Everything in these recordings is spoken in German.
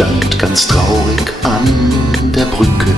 stand ganz traurig an der Brücke.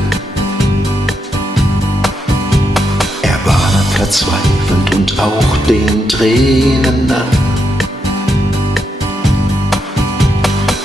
Er war verzweifelt und auch den Tränen nah.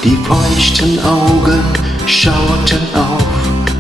Die feuchten Augen schauten auf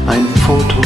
ein Foto.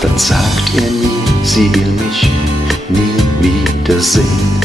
Dann sagt er mir, sie will mich nie wiedersehen.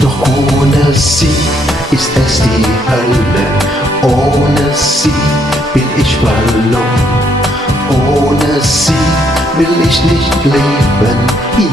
Doch ohne sie ist es die Hölle, ohne sie bin ich verloren. Ohne sie will ich nicht leben,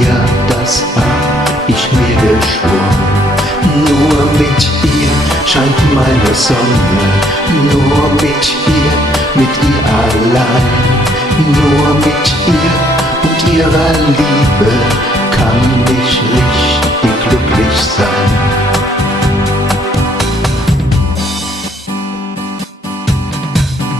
ja, das hab ich mir geschworen. Nur mit ihr scheint meine Sonne, nur mit ihr, mit ihr allein. Nur mit ihr und ihrer Liebe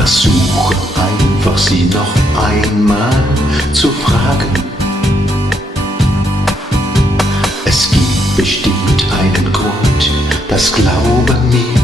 Versuche einfach sie noch einmal zu fragen. Es gibt bestimmt einen Grund, das glaube mir.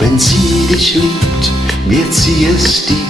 Wenn sie dich liebt, wird sie es dir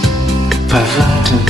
verraten.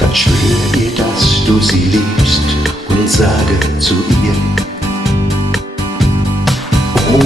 Dann schwör ihr, dass du sie liebst und sage zu ihr,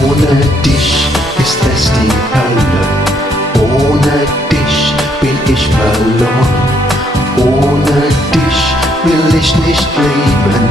ohne dich ist es die Hölle, ohne dich bin ich verloren, ohne dich will ich nicht leben,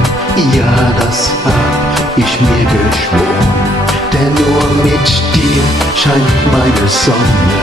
ja das hab ich mir geschworen. Denn nur mit dir scheint meine Sonne,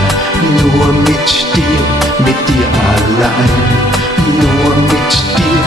nur mit dir, mit dir allein, nur mit dir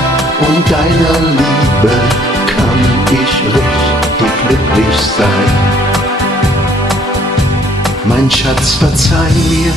und deiner Liebe kann ich richtig glücklich sein. Mein Schatz, verzeih mir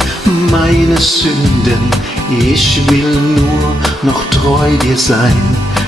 meine Sünden, ich will nur noch treu dir sein,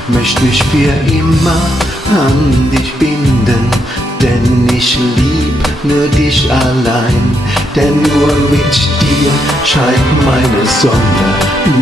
möchte mich für immer an dich binden, denn ich lieb nur dich allein, denn nur mit dir scheint meine Sonne,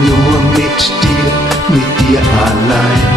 nur mit dir, mit dir allein,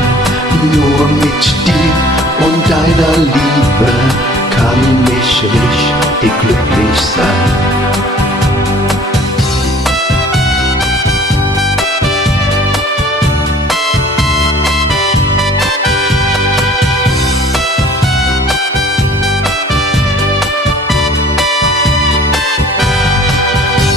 nur mit dir und deiner Liebe kann ich richtig glücklich sein.